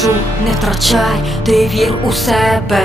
прошу, не втрачай, ти вір у себе,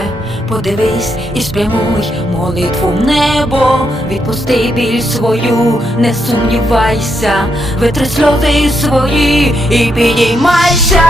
подивись і спрямуй молитву в небо, відпусти біль свою, не сумнівайся, витри сльози свої і підіймайся,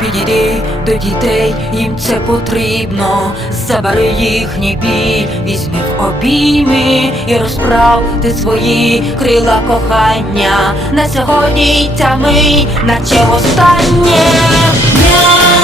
підійди до дітей, їм це потрібно, забери їхній біль, візьми в обійми і розправ ти свої крила кохання. На сьогодні ця наче останнє. あ。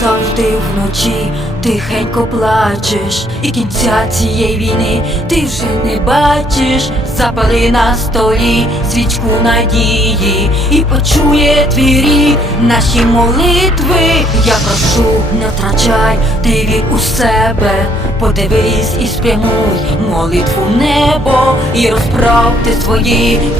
Завжди вночі тихенько плачеш, і кінця цієї війни ти вже не бачиш. Запали на столі свічку надії, і почує твій наші молитви. Я прошу, не втрачай, ти вір у себе, подивись і спрямуй молитву в небо, і розправ ти свої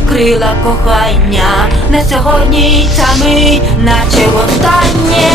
крила кохання. На сьогодні ця мить, наче останнє.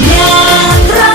Не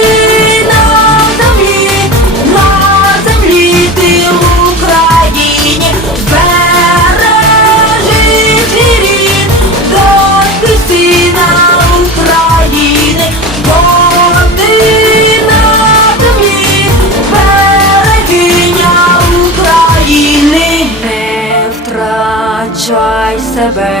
себе,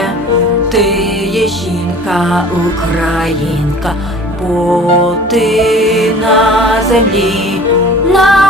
ти є жінка, українка, бо ти на землі, на